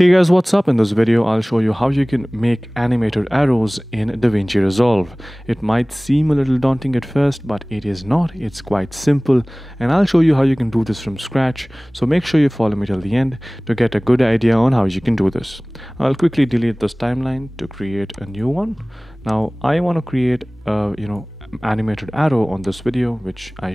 Hey guys, what's up? In this video, I'll show you how you can make animated arrows in DaVinci Resolve. It might seem a little daunting at first, but it is not. It's quite simple, and I'll show you how you can do this from scratch. So make sure you follow me till the end to get a good idea on how you can do this. I'll quickly delete this timeline to create a new one. Now, I want to create a, you know, animated arrow on this video which I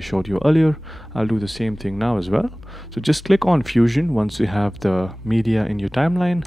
showed you earlier. I'll do the same thing now as well. So just click on fusion once you have the media in your timeline.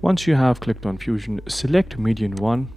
Once you have clicked on fusion select MediaIn 1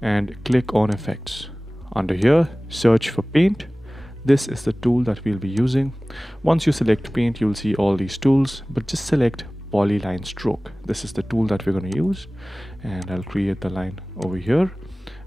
and click on effects. Under here search for paint. This is the tool that we'll be using. Once you select paint you'll see all these tools but just select polyline stroke. This is the tool that we're going to use and I'll create the line over here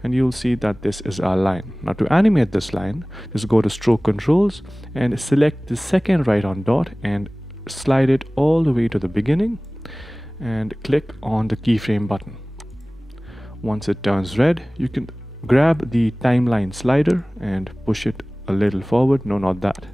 and you'll see that this is our line. Now to animate this line, just go to stroke controls and select the second write on dot and slide it all the way to the beginning and click on the keyframe button. Once it turns red, you can grab the timeline slider and push it a little forward. No, not that.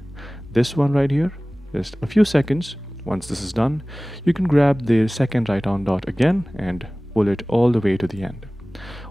This one right here, just a few seconds. Once this is done, you can grab the second write on dot again and pull it all the way to the end.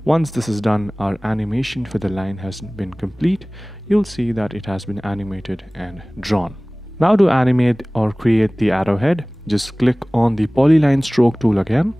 Once this is done, our animation for the line has been complete. You'll see that it has been animated and drawn. Now to animate or create the arrowhead, just click on the polyline stroke tool again.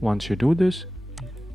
Once you do this,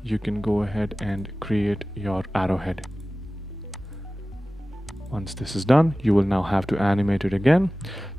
you can go ahead and create your arrowhead. Once this is done, you will now have to animate it again.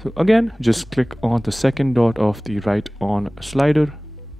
So again, just click on the second dot of the write on slider,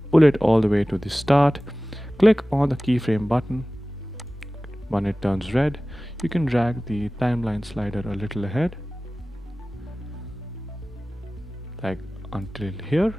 pull it all the way to the start click on the keyframe button. When it turns red you can drag the timeline slider a little ahead like until here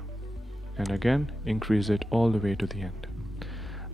and again increase it all the way to the end.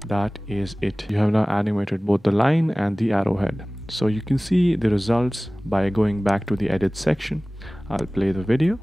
That is it. You have now animated both the line and the arrowhead. So you can see the results by going back to the edit section. I'll play the video.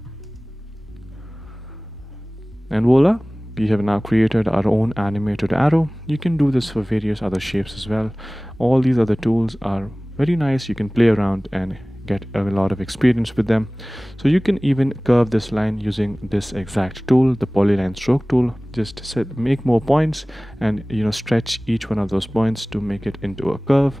And voila we have now created our own animated arrow. You can do this for various other shapes as well. All these other tools are very nice. You can play around and get a lot of experience with them. So you can even curve this line using this exact tool the polyline stroke tool just set make more points and you know stretch each one of those points to make it into a curve.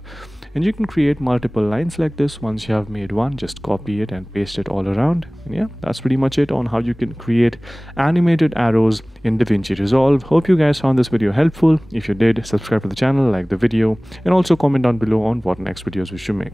And you can create multiple lines like this. Once you have made one just copy it and paste it all around. And yeah that's pretty much it on how you can create animated arrows in DaVinci Resolve. Hope you guys found this video helpful. If you did subscribe to the channel like the video and also comment down below on what next videos we should make.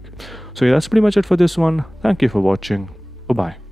So yeah that's pretty much it for this one. Thank you for watching. Bye bye